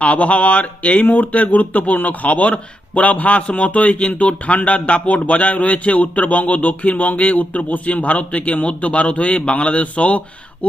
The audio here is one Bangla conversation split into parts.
আবহাওয়ার এই মুহূর্তের গুরুত্বপূর্ণ খবর। পূর্বাভাস মতোই কিন্তু ঠান্ডার দাপট বজায় রয়েছে উত্তরবঙ্গ, দক্ষিণবঙ্গে উত্তর পশ্চিম ভারত থেকে মধ্য ভারত হয়ে বাংলাদেশ সহ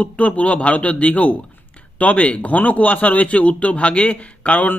উত্তর পূর্ব ভারতের দিকেও। তবে ঘন কুয়াশা রয়েছে উত্তর ভাগে, কারণ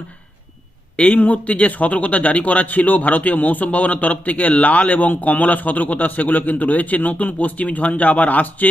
এই মুহূর্তে যে সতর্কতা জারি করা ছিল ভারতীয় মৌসুম ভবনের তরফ থেকে লাল এবং কমলা সতর্কতা, সেগুলো কিন্তু রয়েছে। নতুন পশ্চিমী ঝঞ্ঝা আবার আসছে,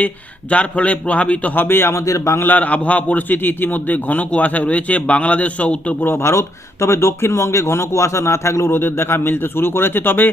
যার ফলে প্রভাবিত হবে আমাদের বাংলার আবহাওয়া পরিস্থিতি। ইতিমধ্যে ঘন কুয়াশায় রয়েছে বাংলাদেশ সহ উত্তর পূর্ব ভারত। তবে দক্ষিণবঙ্গে ঘন কুয়াশা না থাকলেও রোদের দেখা মিলতে শুরু করেছে। তবে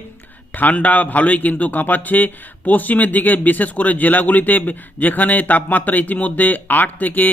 ঠান্ডা ভালোই কিন্তু কাঁপাচ্ছে। পশ্চিমের দিকে বিশেষ করে জেলাগুলিতে, যেখানে তাপমাত্রা ইতিমধ্যে আট থেকে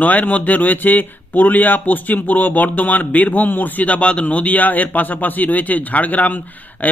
নয়ের মধ্যে রয়েছে। পুরুলিয়া, পশ্চিম পূর্ব বর্ধমান, বীরভূম, মুর্শিদাবাদ, নদিয়া, এর পাশাপাশি রয়েছে ঝাড়গ্রাম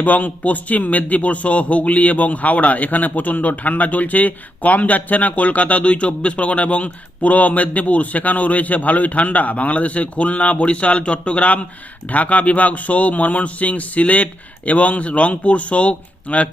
এবং পশ্চিম মেদিনীপুর সহ হুগলি এবং হাওড়া। এখানে প্রচণ্ড ঠান্ডা চলছে, কম যাচ্ছে না কলকাতা দুই, চব্বিশ পরগনা এবং পূর্ব মেদিনীপুর। সেখানেও রয়েছে ভালোই ঠান্ডা। বাংলাদেশের খুলনা, বরিশাল, চট্টগ্রাম, ঢাকা বিভাগ সহ ময়মনসিংহ, সিলেট এবং রংপুর সহ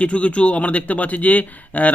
কিছু কিছু আমরা দেখতে পাচ্ছি যে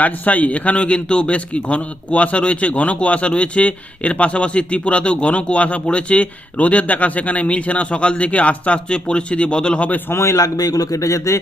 রাজশাহী, এখানেও কিন্তু বেশ ঘন কুয়াশা রয়েছে, ঘন কুয়াশা রয়েছে। এর পাশাপাশি ত্রিপুরাতেও ঘন কুয়াশা পড়েছে। রোদের দেখা সেখানে মিলছে না। সকাল থেকে আস্তে আস্তে পরিস্থিতি বদল হবে। সময় লাগবে এগুলো কেটে যেতে।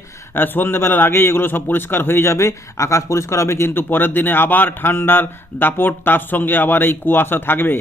সন্ধ্যেবেলার আগেই এগুলো সব পরিষ্কার হয়ে যাবে। আকাশ পরিষ্কার হবে কিন্তু পরের দিনে আবার ঠান্ডার দাপট, তার সঙ্গে আবার এই কুয়াশা থাকবে।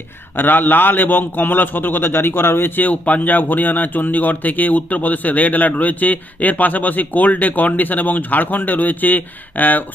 লাল এবং কমলা সতর্কতা জারি করা রয়েছে। পাঞ্জাব, হরিয়ানা চণ্ডীগড় থেকে উত্তরপ্রদেশে রেড অ্যালার্ট রয়েছে। এর পাশাপাশি কোল্ড ডে কন্ডিশন এবং ঝাড়খণ্ডে রয়েছে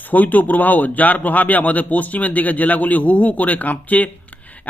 শৈত্যপ্রবাহ যার প্রভাবে আমাদের পশ্চিমের দিকে জেলাগুলি হু হু করে কাঁপছে।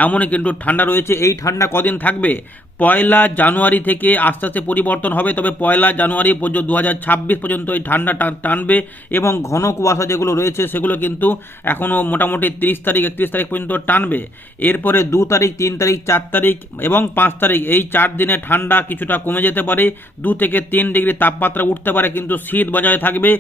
এমনই কিন্তু ঠান্ডা রয়েছে। এই ঠান্ডা কদিন থাকবে? পয়লা জানুয়ারি থেকে আস্তে আস্তে পরিবর্তন হবে, তবে পয়লা জানুয়ারি পর্যন্ত দু হাজার ছাব্বিশ পর্যন্ত এই ঠান্ডা টান- টানবে এবং ঘন কুয়াশা যেগুলো রয়েছে সেগুলো কিন্তু এখনও মোটামুটি তিরিশ তারিখ, একত্রিশ তারিখ পর্যন্ত টানবে। এরপরে দু তারিখ, তিন তারিখ, চার তারিখ এবং পাঁচ তারিখ, এই চার দিনে ঠান্ডা কিছুটা কমে যেতে পারে, দু থেকে তিন ডিগ্রি তাপমাত্রা উঠতে পারে কিন্তু শীত বজায় থাকবে।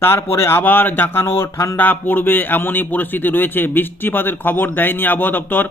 তারপরে আবার জাঁকানো ঠান্ডা পড়বে এমনই পরিস্থিতি রয়েছে। বৃষ্টিপাতের খবর দেয়নি আবহাওয়া দপ্তর।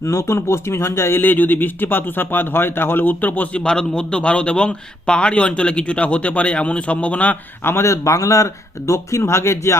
নতুন পশ্চিমী ঝঞ্ঝা এলে যদি বৃষ্টিপাত তুষারপাত হয়, তাহলে উত্তর পশ্চিম ভারত, মধ্য ভারত এবং পাহাড়ি অঞ্চলে কিছুটা হতে পারে এমনই সম্ভাবনা। আমাদের বাংলার দক্ষিণ ভাগের যে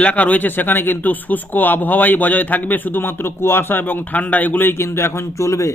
এলাকা রয়েছে, সেখানে কিন্তু শুষ্ক আবহাওয়াই বজায় থাকবে। শুধুমাত্র কুয়াশা এবং ঠান্ডা এগুলোই কিন্তু এখন চলবে।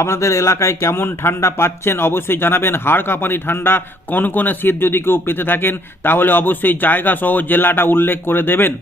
আপনাদের এলাকায় কেমন ঠান্ডা পাচ্ছেন অবশ্যই জানাবেন। হাড় কাঁপানি ঠান্ডা, কনকনে শীত যদি কেউ পেতে থাকেন, তাহলে অবশ্যই জায়গা সহ জেলাটা উল্লেখ করে দেবেন।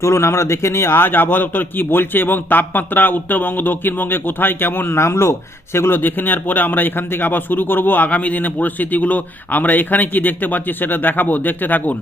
চলুন আমরা দেখে নিই আজ আবহাওয়া দপ্তর কী বলছে এবং তাপমাত্রা উত্তরবঙ্গ, দক্ষিণবঙ্গে কোথায় কেমন নামলো সেগুলো দেখে নেওয়ার পরে আমরা এখান থেকে আবার শুরু করব। আগামী দিনে পরিস্থিতিগুলো আমরা এখানে কি দেখতে পাচ্ছি সেটা দেখাবো। দেখতে থাকুন।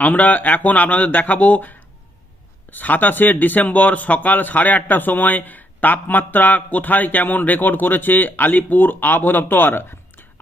আমরা এখন আপনাদের দেখাবো সাতাশে ডিসেম্বর সকাল সাড়ে আটটার সময় তাপমাত্রা কোথায় কেমন রেকর্ড করেছে আলিপুর আবহাওয়া দপ্তর।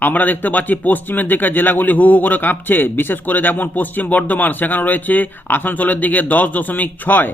আমরা দেখতে পাচ্ছি পশ্চিমের দিকে জেলাগুলি হু হু করে কাঁপছে। বিশেষ করে যেমন পশ্চিম বর্ধমান, সেখানে রয়েছে আসানসোলের দিকে দশ দশমিক ছয়।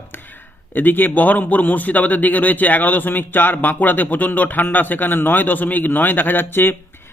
এদিকে বহরমপুর, মুর্শিদাবাদের দিকে রয়েছে এগারো দশমিক চার। বাঁকুড়াতে প্রচণ্ড ঠান্ডা, সেখানে নয় দশমিক নয় দেখা যাচ্ছে।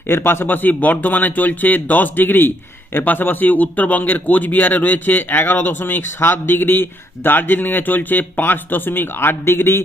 এর পাশাপাশি বর্ধমানে চলছে দশ ডিগ্রি। এর পাশাপাশি উত্তরবঙ্গের কোচবিহারে রয়েছে এগারো দশমিক সাত ডিগ্রি। দার্জিলিংয়ে চলছে পাঁচ দশমিক আট ডিগ্রি।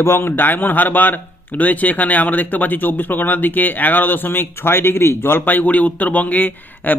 এবং ডায়মন্ড হারবার রয়েছে এখানে আমরা দেখতে পাচ্ছি চব্বিশ পরগনার দিকে এগারো দশমিক ছয় ডিগ্রি, জলপাইগুড়ি উত্তরবঙ্গে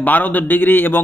বারো ডিগ্রি এবং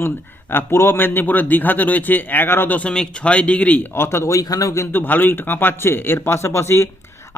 পূর্ব মেদিনীপুরের দীঘাতে রয়েছে এগারো দশমিক ছয় ডিগ্রি। অর্থাৎ ওইখানেও কিন্তু ভালোই কাঁপাচ্ছে। এর পাশাপাশি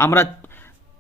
আমরা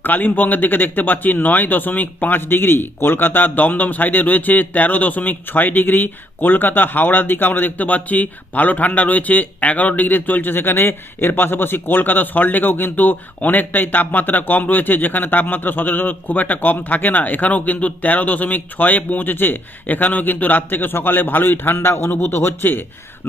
কালিম্পংয়ের দিকে দেখতে পাচ্ছি নয় দশমিক পাঁচ ডিগ্রি। কলকাতা দমদম সাইডে রয়েছে তেরো দশমিক ছয় ডিগ্রি। কলকাতা হাওড়ার দিকে আমরা দেখতে পাচ্ছি ভালো ঠান্ডা রয়েছে, এগারো ডিগ্রি চলছে সেখানে। এর পাশাপাশি কলকাতা সল্টলেকেও কিন্তু অনেকটাই তাপমাত্রা কম রয়েছে, যেখানে তাপমাত্রা সচরাচর খুব একটা কম থাকে না। এখানেও কিন্তু তেরো দশমিক ছয়ে পৌঁছেছে। এখানেও কিন্তু রাত থেকে সকালে ভালোই ঠান্ডা অনুভূত হচ্ছে।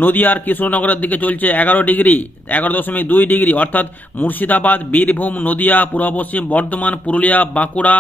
নদিয়ার কৃষ্ণনগরের দিকে চলছে এগারো ডিগ্রি, এগারো দশমিক দুই ডিগ্রি, অর্থাৎ মুর্শিদাবাদ, বীরভূম, নদিয়া, পূর্ব পশ্চিম, বর্ধমান, পুরুলিয়া, বাঁকুড়া,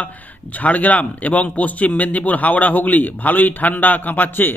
ঝাড়গ্রাম এবং পশ্চিম মেদিনীপুর, হাওড়া, হুগলি। ভালোই ঠান্ডা কাঁপাচ্ছে।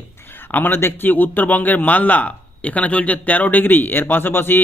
আমরা দেখছি উত্তরবঙ্গের মালদা, এখানে চলছে তেরো ডিগ্রি। এর পাশাপাশি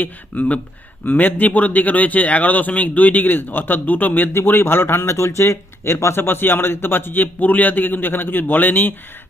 মেদিনীপুরের দিকে রয়েছে এগারো দশমিক দুই ডিগ্রি, অর্থাৎ দুটো মেদিনীপুরেই ভালো ঠান্ডা চলছে। এর পাশাপাশি আমরা দেখতে পাচ্ছি যে পুরুলিয়ার দিকে কিন্তু এখানে কিছু বলেনি,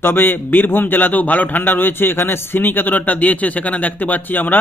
তবে বীরভূম জেলাতেও ভালো ঠান্ডা রয়েছে। এখানে সিনিকেতনটা দিয়েছে, সেখানে দেখতে পাচ্ছি আমরা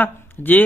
যে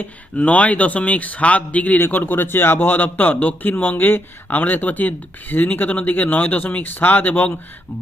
নয় দশমিক সাত ডিগ্রি রেকর্ড করেছে আবহাওয়া দপ্তর। দক্ষিণবঙ্গে আমরা দেখতে পাচ্ছি শ্রীনিকেতনের দিকে নয় দশমিক সাত এবং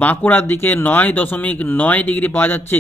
বাঁকুড়ার দিকে নয় দশমিক নয় ডিগ্রি পাওয়া যাচ্ছে।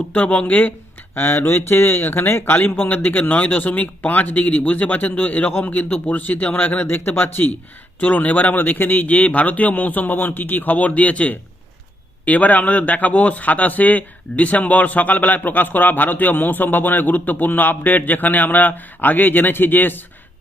উত্তরবঙ্গে রয়েছে এখানে কালিম্পংয়ের দিকে নয় দশমিক পাঁচ ডিগ্রি। বুঝতে পারছেন তো? এরকম কিন্তু পরিস্থিতি আমরা এখানে দেখতে পাচ্ছি। চলুন, এবার আমরা দেখে নিই যে ভারতীয় মৌসুম ভবন কী কী খবর দিয়েছে। এবারে আমাদের দেখাবো সাতাশে ডিসেম্বর, সকালবেলায় প্রকাশ করা ভারতীয় মৌসুম ভবনের গুরুত্বপূর্ণ আপডেট, যেখানে আমরা আগেই জেনেছি যে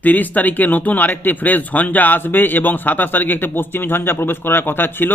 তিরিশ তারিখে নতুন আরেকটি ফ্রেশ ঝঞ্ঝা আসবে এবং সাতাশ তারিখে একটি পশ্চিমী ঝঞ্ঝা প্রবেশ করার কথা ছিল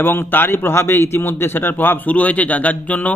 এবং তারই প্রভাবে ইতিমধ্যে সেটার প্রভাব শুরু হয়েছে যার জন্য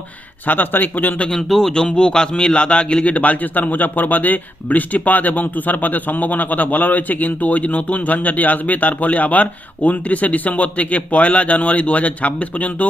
সাতাশ তারিখ পর্যন্ত কিন্তু জম্মু, কাশ্মীর, লাদাখ, গিলগিট, বালচিস্তান মুজাফরবাদে বৃষ্টিপাত এবং তুষারপাতের সম্ভাবনার কথা বলা রয়েছে। কিন্তু ওই যে নতুন ঝঞ্ঝাটি আসবে, তার ফলে আবার উনত্রিশে ডিসেম্বর থেকে পয়লা জানুয়ারি দু হাজার ছাব্বিশ পর্যন্ত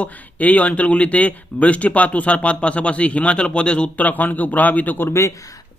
এই অঞ্চলগুলিতে বৃষ্টিপাত, তুষারপাত পাশাপাশি হিমাচল প্রদেশ, উত্তরাখণ্ডকেও প্রভাবিত করবে।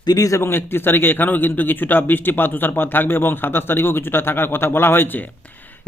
তিরিশ এবং একত্রিশ তারিখে এখানেও কিন্তু কিছুটা বৃষ্টিপাত, তুষারপাত থাকবে এবং সাতাশ তারিখেও কিছুটা থাকার কথা বলা হয়েছে।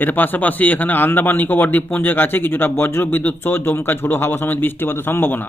এর পাশাপাশি এখানে আন্দামান, নিকোবর দ্বীপপুঞ্জের কাছে কিছুটা বজ্র বিদ্যুৎ সহ জমকা ঝোড়ো হাওয়া সময় বৃষ্টিপাতের সম্ভাবনা।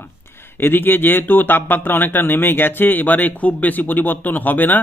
এদিকে যেহেতু তাপমাত্রা অনেকটা নেমে গেছে, এবারে খুব বেশি পরিবর্তন হবে না।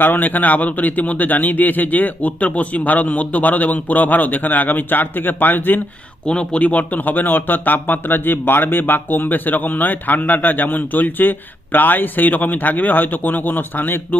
কারণ এখানে আপাতত ইতিমধ্যে জানিয়ে দিয়েছে যে, উত্তর পশ্চিম ভারত, মধ্য ভারত এবং পূর্ব ভারত এখানে আগামী চার থেকে পাঁচ দিন কোনো পরিবর্তন হবে না। অর্থাৎ তাপমাত্রা যে বাড়বে বা কমবে সেরকম নয়, ঠান্ডাটা যেমন চলছে, প্রায় সেই রকমই থাকবে। হয়তো কোনো কোনো স্থানে একটু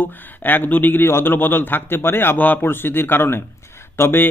এক দু ডিগ্রি অদল বদল থাকতে পারে আবহাওয়া পরিস্থিতির কারণে। তবে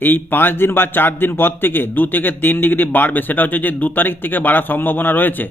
এই পাঁচ দিন বা চার দিন পর থেকে দু থেকে তিন ডিগ্রি বাড়বে, সেটা হচ্ছে যে দু তারিখ থেকে বাড়ার সম্ভাবনা রয়েছে।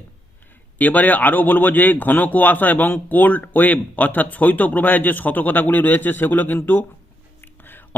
এবারে আরও বলব যে ঘন কুয়াশা এবং কোল্ড ওয়েভ অর্থাৎ শৈত্যপ্রবাহের যে সতর্কতাগুলি রয়েছে, সেগুলো কিন্তু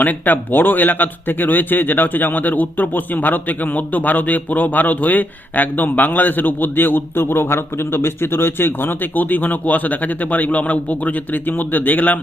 অনেকটা বড় এলাকা থেকে রয়েছে, যেটা হচ্ছে যে আমাদের উত্তর পশ্চিম ভারত থেকে মধ্য ভারত হয়ে, পূর্ব ভারত হয়ে, একদম বাংলাদেশের উপর দিয়ে উত্তর পূর্ব ভারত পর্যন্ত বিস্তৃত রয়েছে। ঘন থেকে অতি ঘন কুয়াশা দেখা যেতে পারে, এগুলো আমরা উপগ্রহ চিত্রে ইতিমধ্যে দেখলাম,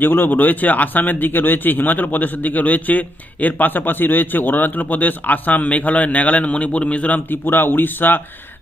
যেগুলো রয়েছে আসামের দিকে রয়েছে, হিমাচল প্রদেশের দিকে রয়েছে, এর পাশাপাশি রয়েছে অরুণাচল প্রদেশ, আসাম, মেঘালয়, নাগাল্যান্ড, মণিপুর, মিজোরাম, ত্রিপুরা, উড়িষ্যা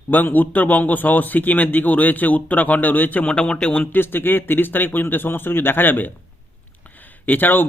এবং উত্তরবঙ্গ সহ সিকিমের দিকেও রয়েছে উত্তরাখণ্ডে রয়েছে। মোটামুটি উনত্রিশ থেকে তিরিশ তারিখ পর্যন্ত সমস্ত কিছু দেখা যাবে। এছাড়াও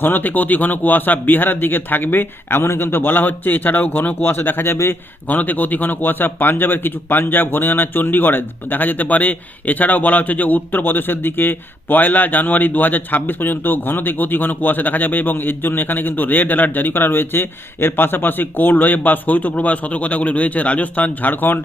ঘন থেকে অতি ঘন কুয়াশা বিহারের দিকে থাকবে, এমনই কিন্তু বলা হচ্ছে। এছাড়াও ঘন কুয়াশা দেখা যাবে। ঘন থেকে অতি ঘন কুয়াশা পাঞ্জাবের কিছু পাঞ্জাব, হরিয়ানা, চণ্ডীগড়ে দেখা যেতে পারে। এছাড়াও বলা হচ্ছে যে উত্তরপ্রদেশের দিকে পয়লা জানুয়ারি দু হাজার ছাব্বিশ পর্যন্ত ঘন থেকে অতি ঘন কুয়াশা দেখা যাবে এবং এর জন্য এখানে কিন্তু রেড অ্যালার্ট জারি করা রয়েছে। এর পাশাপাশি কোল্ড ওয়েভ বা শৈত্যপ্রবাহ সতর্কতাগুলি রয়েছে। রাজস্থান, ঝাড়খণ্ড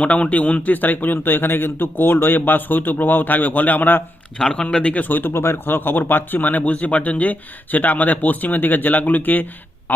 মোটামুটি উনত্রিশ তারিখ পর্যন্ত এখানে কিন্তু কোল্ড ওয়েভ বা শৈত্যপ্রবাহ থাকবে। ফলে আমরা ঝাড়খণ্ডের দিকে শৈত্যপ্রবাহের খবর পাচ্ছি মানে বুঝতে পারছেন যে সেটা আমাদের পশ্চিমের দিকের জেলাগুলিকে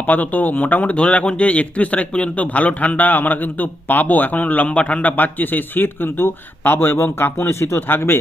আপাতত মোটামুটি ধরে রাখুন যে একত্রিশ তারিখ পর্যন্ত ভালো ঠান্ডা আমরা কিন্তু পাবো। এখনও লম্বা ঠান্ডা পাচ্ছি, সেই শীত কিন্তু পাবো এবং কাঁপুনি শীতও থাকবে।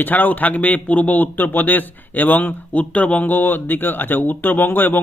এছাড়াও থাকবে পূর্ব উত্তরপ্রদেশ এবং উত্তরবঙ্গ দিকে আচ্ছা উত্তরবঙ্গ এবং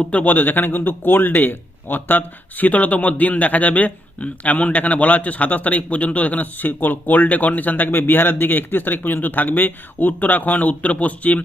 উত্তরপ্রদেশ, এখানে কিন্তু কোল্ড ডে অর্থাৎ শীতলতম দিন দেখা যাবে। এমনটা এখানে বলা হচ্ছে, সাতাশ তারিখ পর্যন্ত এখানে কোল্ড ডে কন্ডিশন থাকবে, বিহারের দিকে একত্রিশ তারিখ পর্যন্ত থাকবে। উত্তরাখণ্ড উত্তর পশ্চিম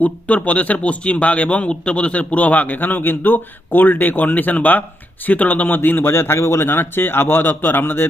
উত্তরপ্রদেশের পশ্চিম ভাগ এবং উত্তরপ্রদেশের পূর্ব ভাগ। এখানেও কিন্তু কোল্ড ডে কন্ডিশন বা শীতলতম দিন বজায় থাকবে বলে জানাচ্ছে আবহাওয়া দপ্তর। আপনাদের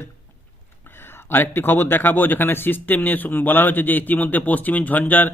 আরেকটি খবর দেখাবো, যেখানে সিস্টেম নিয়ে বলা হয়েছে যে ইতিমধ্যে পশ্চিমী ঝঞ্ঝার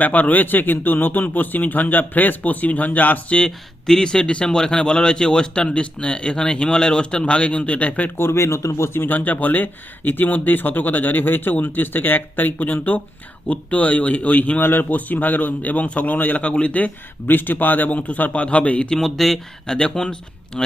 ব্যাপার রয়েছে, কিন্তু নতুন পশ্চিমী ঝঞ্ঝা ফ্রেশ পশ্চিমী ঝঞ্ঝা আসছে। তিরিশে ডিসেম্বর এখানে বলা রয়েছে ওয়েস্টার্ন এখানে হিমালয়ের ওয়েস্টার্ন ভাগে কিন্তু এটা এফেক্ট করবে। নতুন পশ্চিমী ঝঞ্ঝা ফলে ইতিমধ্যেই সতর্কতা জারি হয়েছে। উনত্রিশ থেকে এক তারিখ পর্যন্ত উত্তর ওই- হিমালয়ের পশ্চিম ভাগের এবং সংলগ্ন এলাকাগুলিতে বৃষ্টিপাত এবং তুষারপাত হবে। ইতিমধ্যে দেখুন,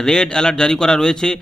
রেড অ্যালার্ট জারি করা রয়েছে।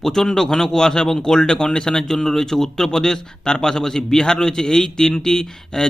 প্রচণ্ড ঘন কুয়াশা এবং কোল্ডে কন্ডিশনের জন্য রয়েছে উত্তরপ্রদেশ, তার পাশাপাশি বিহার রয়েছে। এই তিনটি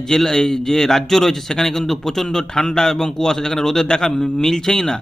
জেলা যে রাজ্য রয়েছে, সেখানে কিন্তু প্রচণ্ড ঠান্ডা এবং কুয়াশা, যেখানে রোদের দেখা মিলছেই না।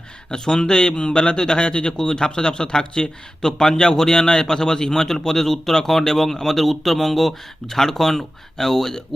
সন্ধে বেলাতেও দেখা যাচ্ছে যে ঝাপসা ঝাপসা থাকছে। তো পাঞ্জাব, হরিয়ানা, এর পাশাপাশি হিমাচল প্রদেশ, উত্তরাখণ্ড এবং আমাদের উত্তরবঙ্গ, ঝাড়খণ্ড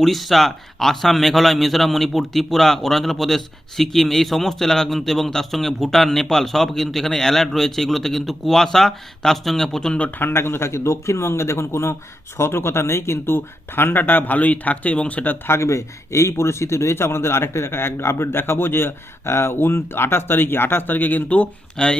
উড়িষ্যা, আসাম, মেঘালয়, মিজোরাম, মণিপুর, ত্রিপুরা, অরুণাচল প্রদেশ, সিকিম এই সমস্ত এলাকা কিন্তু এবং তার সঙ্গে ভুটান, নেপাল সব কিন্তু এখানে অ্যালার্ট রয়েছে। এগুলোতে কিন্তু কুয়াশা, তার সঙ্গে প্রচণ্ড ঠান্ডা কিন্তু থাকছে। দক্ষিণবঙ্গে দেখুন কোনো সতর্কতা নেই, কিন্তু ঠান্ডাটা ভালোই থাকছে এবং সেটা থাকবে। এই পরিস্থিতি রয়েছে। আমাদের আরেকটা আপডেট দেখাবো যে উন আঠাশ তারিখে আঠাশ তারিখে কিন্তু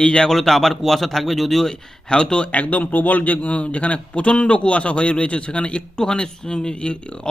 এই জায়গাগুলোতে আবার কুয়াশা থাকবে। যদিও হয়তো একদম প্রবল যে, যেখানে প্রচণ্ড কুয়াশা হয়ে রয়েছে, সেখানে একটুখানি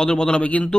অদল বদল হবে। কিন্তু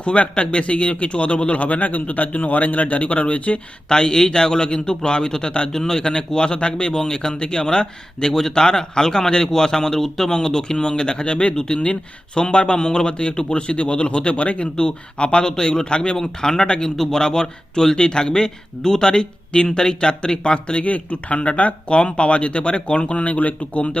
খুব একটা বেশি কিছু অদল বদল হবে না। কিন্তু তার জন্য অরেঞ্জ অ্যালার্ট জারি করা রয়েছে। তাই এই জায়গাগুলো কিন্তু প্রভাবিত হতে, তার জন্য এখানে কুয়াশা থাকবে এবং এখান থেকে আমরা দেখব যে তার হালকা মাঝারি কুয়াশা আমাদের উত্তরবঙ্গ, দক্ষিণবঙ্গে দেখা যাবে। দু, তিন দিন সোমবার বা মঙ্গলবার থেকে একটু পরিস্থিতি বদল হতে পারে। কিন্তু আপাতত এগুলো থাকবে এবং ঠান্ডাটা কিন্তু বরাবর চলতেই থাকবে। দু তারিখ তিন তারিখ, চার তারিখ, পাঁচ তারিখে একটু ঠান্ডাটা কম পাওয়া যেতে পারে, কনকনানিগুলো একটু কমতে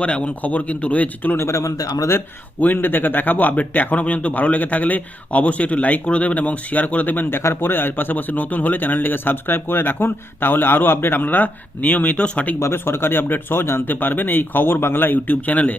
পারে, এমন খবর কিন্তু রয়েছে। চলুন এবারে আমাদের আমাদের উইন্ডে দেখে, দেখাবো। আপডেটটা এখনও পর্যন্ত ভালো লেগে থাকলে অবশ্যই একটু লাইক করে দেবেন এবং শেয়ার করে দেবেন। দেখার পরে আর পাশাপাশি নতুন হলে চ্যানেলটিকে সাবস্ক্রাইব করে রাখুন, তাহলে আরও আপডেট আপনারা নিয়মিত সঠিকভাবে সরকারি আপডেট সহ জানতে পারবেন এই খবর বাংলা ইউটিউব চ্যানেলে।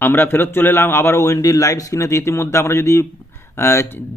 আমরা ফেরত চলে এলাম আবারও উইন্ডির লাইভ স্ক্রিনে ইতিমধ্যে আমরা যদি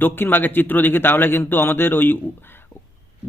দক্ষিণ ভাগের চিত্র দেখি, তাহলে কিন্তু আমাদের ওই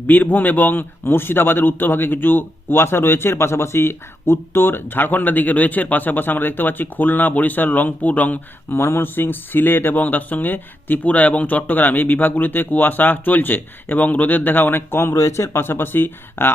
বীরভূম এবং মুর্শিদাবাদের উত্তরভাগে কিছু কুয়াশা রয়েছে। এর পাশাপাশি উত্তর ঝাড়খণ্ডের দিকে রয়েছে। এর পাশাপাশি আমরা দেখতে পাচ্ছি খুলনা, বরিশাল, রংপুর, রং ময়মনসিংহ সিলেট এবং তার সঙ্গে ত্রিপুরা এবং চট্টগ্রাম এই বিভাগগুলিতে কুয়াশা চলছে এবং রোদের দেখা অনেক কম রয়েছে। এর পাশাপাশি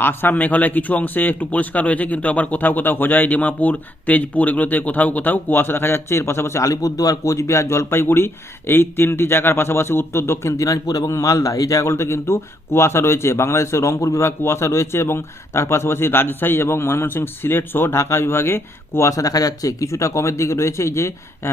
আসাম, মেঘালয় কিছু অংশে একটু পরিষ্কার রয়েছে কিন্তু আবার কোথাও কোথাও হোজাই, ডিমাপুর, তেজপুর এগুলোতে কোথাও কোথাও কুয়াশা দেখা যাচ্ছে। এর পাশাপাশি আলিপুরদুয়ার, কোচবিহার, জলপাইগুড়ি এই তিনটি জায়গার পাশাপাশি উত্তর, দক্ষিণ দিনাজপুর এবং মালদা এই জায়গাগুলোতে কিন্তু কুয়াশা রয়েছে। বাংলাদেশের রংপুর বিভাগ কুয়াশা রয়েছে এবং তার পাশাপাশি রাজশাহী এবং ময়মনসিং সিলেট সহ ঢাকা বিভাগে কুয়াশা দেখা যাচ্ছে। কিছুটা কমের দিকে রয়েছে এই যে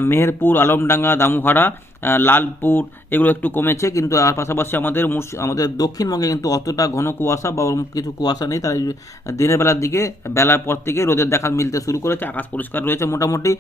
মেহেরপুর আলমডাঙ্গা দামুহাড়া আহ, লালপুর, এগুলো একটু কমেছে, কিন্তু আর পাশাপাশি আমাদের আমাদের দক্ষিণবঙ্গে কিন্তু অতটা ঘন কুয়াশা বা কিছু কুয়াশা নেই। তাই দিনের বেলার দিকে, বেলার পর থেকে রোদের দেখা মিলতে শুরু করেছে, আকাশ পরিষ্কার রয়েছে মোটামুটি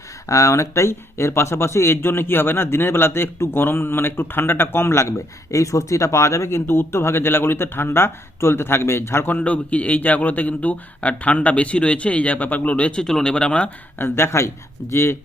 অনেকটাই। এর পাশাপাশি এর জন্য কি হবে না, দিনের বেলাতে একটু গরম মানে একটু ঠান্ডাটা কম লাগবে। এই স্বস্তিটা পাওয়া যাবে, কিন্তু উত্তর ভাগের জেলাগুলিতে ঠান্ডা চলতে থাকবে। ঝাড়খণ্ডেও কি- এই জায়গাগুলোতে কিন্তু ঠান্ডা বেশি রয়েছে, এই ব্যাপারগুলো রয়েছে। চলুন এবার আমরা দেখাই যে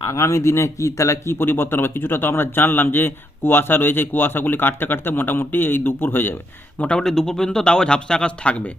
আগামী দিনে কি, তাহলে কি পরিবর্তন হবে? কিছুটা তো আমরা জানলাম যে কুয়াশা রয়েছে, কুয়াশাগুলি কাটতে কাটতে মোটামুটি এই দুপুর হয়ে যাবে। মোটামুটি দুপুর পর্যন্ত তাও ঝাপসা আকাশ থাকবে।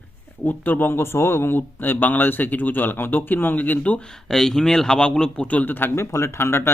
উত্তরবঙ্গ সহ এবং বাংলাদেশের কিছু কিছু এলাকা। দক্ষিণবঙ্গে কিন্তু এই হিমেল হাওয়াগুলো চলতে থাকবে, ফলে ঠান্ডাটা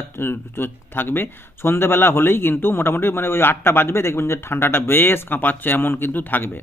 থাকবে। সন্ধেবেলা হলেই কিন্তু মোটামুটি মানে ওই আটটা বাজবে, দেখবেন যে ঠান্ডাটা বেশ কাঁপাচ্ছে এমন কিন্তু থাকবে।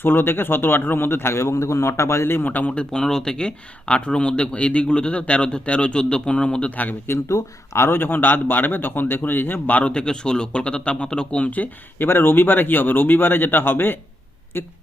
ষোলো থেকে সতেরো, আঠেরোর মধ্যে থাকবে এবং দেখুন নটা বাজলেই মোটামুটি পনেরো থেকে আঠেরোর মধ্যে এই দিকগুলোতে তেরো তেরো, চোদ্দ, পনেরোর মধ্যে থাকবে। কিন্তু আরও যখন রাত বাড়বে, তখন দেখুন এই বারো থেকে ষোলো, কলকাতার তাপমাত্রা কমছে। এবারে রবিবারে কি হবে? রবিবারে যেটা হবে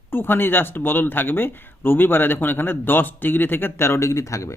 একটুখানি জাস্ট বদল থাকবে। রবিবারে দেখুন এখানে দশ ডিগ্রি থেকে তেরো ডিগ্রি থাকবে।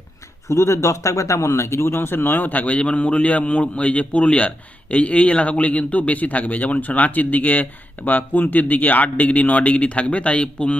শুধু যে দশ থাকবে তেমন নয়, কিছু কিছু অংশে নয়ও থাকবে, যেমন মুরুলিয়া, মুর- এই যে পুরুলিয়ার, এই এই এলাকাগুলি কিন্তু বেশি থাকবে, যেমন রাঁচির দিকে বা কুন্তির দিকে আট ডিগ্রি, ন ডিগ্রি থাকবে, তাই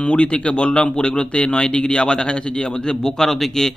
মুড়ি থেকে বলরামপুর এগুলোতে নয় ডিগ্রি আবার দেখা যাচ্ছে যে আমাদের বোকারো থেকে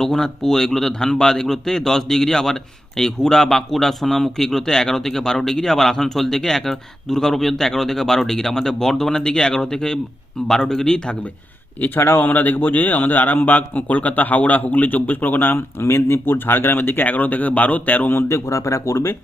রঘুনাথপুর এগুলোতে ধানবাদ এগুলোতে দশ ডিগ্রি, আবার এই হুড়া, বাঁকুড়া, সোনামুখী এগুলোতে এগারো থেকে বারো ডিগ্রি, আবার আসানসোল থেকে এক, দুর্গাপুর পর্যন্ত এগারো থেকে বারো ডিগ্রি, আমাদের বর্ধমানের দিকে এগারো থেকে বারো ডিগ্রিই থাকবে। এছাড়াও আমরা দেখব যে আমাদের আরামবাগ, কলকাতা, হাওড়া, হুগলি, চব্বিশ পরগনা, মেদিনীপুর, ঝাড়গ্রামের দিকে এগারো থেকে বারো, তেরোর মধ্যে ঘোরাফেরা করবে।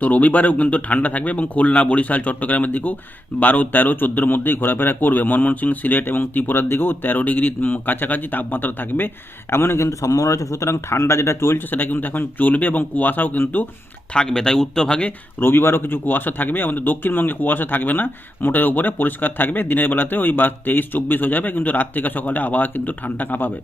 তো রবিবারেও কিন্তু ঠান্ডা থাকবে এবং খুলনা, বরিশাল, চট্টগ্রামের দিকেও বারো, তেরো, চোদ্দোর মধ্যেই ঘোরাফেরা করবে। ময়মনসিংহ, সিলেট এবং ত্রিপুরার দিকেও তেরো ডিগ্রি কাছাকাছি তাপমাত্রা থাকবে। এমনই কিন্তু সম্ভাবনা রয়েছে। সুতরাং ঠান্ডা যেটা চলছে সেটা কিন্তু এখন চলবে এবং কুয়াশাও কিন্তু থাকবে। তাই উত্তরভাগে রবিবারও কিছু কুয়াশা থাকবে। আমাদের দক্ষিণবঙ্গে কুয়াশা থাকবে না। মোটের উপরে পরিষ্কার থাকবে। দিনের বেলাতে ওই বা তেইশ, চব্বিশ হয়ে যাবে। কিন্তু রাত থেকে সকালে আবহাওয়া কিন্তু ঠান্ডা কাঁপাবে।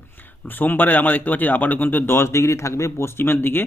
সোমবারে আমরা দেখতে পাচ্ছি আবারও কিন্তু দশ ডিগ্রি থাকবে পশ্চিমের দিকে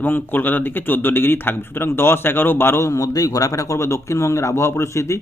এবং কলকাতার দিকে চোদ্দ ডিগ্রি থাকবে। সুতরাং দশ, এগারো, বারোর মধ্যেই ঘোরাফেরা করবে দক্ষিণবঙ্গের আবহাওয়া পরিস্থিতি।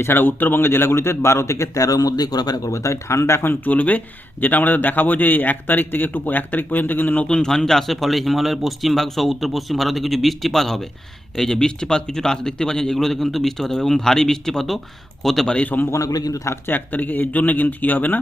এছাড়া উত্তরবঙ্গের জেলাগুলিতে বারো থেকে তেরোর মধ্যেই ঘোরাফেরা করবে। তাই ঠান্ডা এখন চলবে। যেটা আমরা দেখাবো যে এক তারিখ থেকে একটু এক তারিখ পর্যন্ত কিন্তু নতুন ঝঞ্ঝা আসে, ফলে হিমালয়ের পশ্চিম ভাগ সহ উত্তর পশ্চিম ভারতে কিছু বৃষ্টিপাত হবে। এই যে বৃষ্টিপাত কিছুটা আসে দেখতে পাচ্ছেন এগুলোতে কিন্তু বৃষ্টিপাত হবে এবং ভারী বৃষ্টিপাতও হতে পারে। এই সম্ভাবনাগুলো কিন্তু থাকছে এক তারিখে, এর জন্য কিন্তু কী হবে না?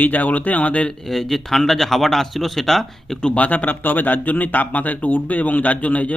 এই জায়গাগুলোতে আমাদের যে ঠান্ডা যে হাওয়াটা আসছিল, সেটা একটু বাধাপ্রাপ্ত হবে। যার জন্যই তাপমাত্রা একটু উঠবে এবং যার জন্য এই যে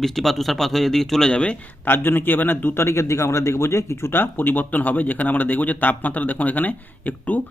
বৃষ্টিপাত, তুষারপাত হয়ে এদিকে চলে যাবে। তার জন্য কী হবে না? দু তারিখের দিকে আমরা দেখব যে কিছুটা পরিবর্তন হবে, যেখানে আমরা দেখব যে তাপমাত্রা দেখুন এখানে একটু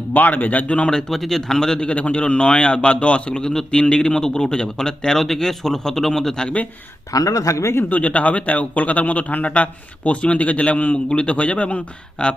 বাড়বে। যার জন্য আমরা দেখতে পাচ্ছি যে ধানবাদের দিকে দেখুন যেগুলো নয় বা দশ, এগুলো কিন্তু তিন ডিগ্রি মতো উপরে উঠে যাবে। ফলে তেরো থেকে ষোলো, সতেরোর মধ্যে থাকবে। ঠান্ডাটা থাকবে, কিন্তু যেটা হবে তা- কলকাতার মতো ঠান্ডাটা পশ্চিমের দিকে জেলাগুলিতে হয়ে যাবে এবং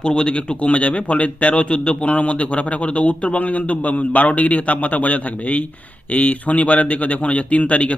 পূর্ব দিকে একটু কমে যাবে। ফলে তেরো, চোদ্দ, পনেরোর মধ্যে ঘোরাফেরা করে, তো উত্তরবঙ্গে কিন্তু বারো ডিগ্রি তাপমাত্রা বজায় থাকবে। এই এই শনিবারের দিকে দেখুন যে তিন তারিখে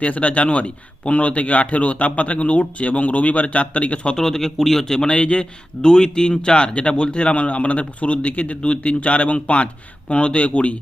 তেসরা জানুয়ারি, পনেরো থেকে আঠেরো, তাপমাত্রা কিন্তু উঠছে এবং রবিবার চার তারিখে সতেরো থেকে কুড়ি হচ্ছে। মানে এই যে দুই, তিন, চার, যেটা বলতেছিলাম আপনাদের শুরুর দিকে, যে দুই, তিন, চার এবং পাঁচ, পনেরো থেকে কুড়ি,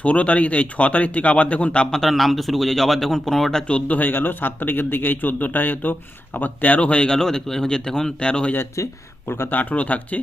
ষোলো তারিখ এই ছ তারিখ থেকে আবার দেখুন তাপমাত্রা নামতে শুরু করেছে। আবার দেখুন পনেরোটা চোদ্দ হয়ে গেল, সাত তারিখের দিকে এই চোদ্দোটা হয়তো আবার তেরো হয়ে গেল। দেখুন যে দেখুন, তেরো হয়ে যাচ্ছে, কলকাতা আঠেরো থাকছে।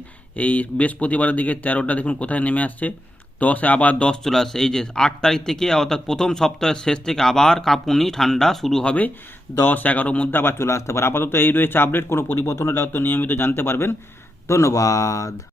এই বৃহস্পতিবারের দিকে তেরোটা দেখুন কোথায় নেমে আসছে। দশে আবার দশ চলে আসে। এই যে আট তারিখ থেকে অর্থাৎ প্রথম সপ্তাহের শেষ থেকে আবার কাঁপুনি, ঠান্ডা শুরু হবে। দশ, এগারোর মধ্যে আবার চলে আসতে পারে। আপাতত এই রয়েছে আপডেট কোনো পরিবর্তন হলে তো নিয়মিত জানতে পারবেন। ধন্যবাদ।